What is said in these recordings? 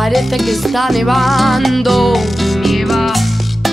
Parece que está nevando. Nieva,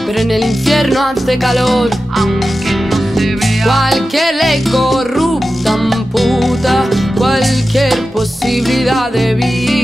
Pero en el infierno hace calor. aunque no se vea. Cualquier ley corrupta amputa cualquier posibilidad de vida.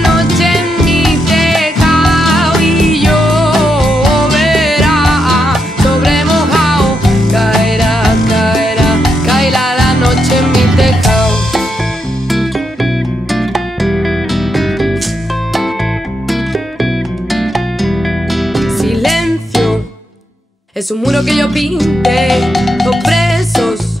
Es un muro que yo pinte los presos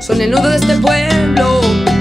son el nudo de este pueblo.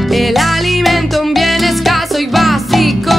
El alimento un bien escaso y básico.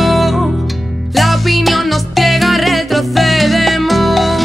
La opinión nos ciega, retrocedemos.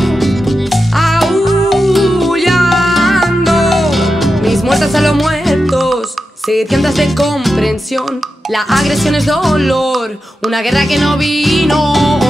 Aullando. Mis muertas a los muertos. Sedientas de comprensión. La agresión es dolor. Una guerra que no vino.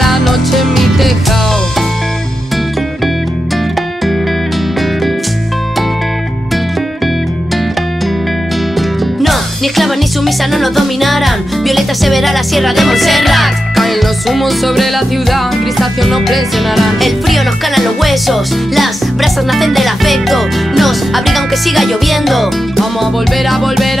Ni esclavas ni sumisas no nos dominarán. Violeta se verá la sierra de Montserrat. Caen los humos sobre la ciudad, grisáceo no presionarán. El frío nos cala en los huesos, las brasas nacen del afecto, nos abriga aunque siga lloviendo. Vamos a volver a volver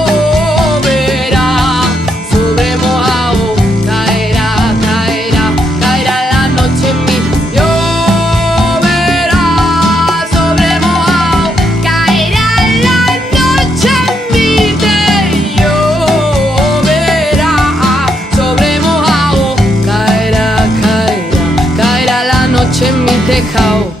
Pentecau.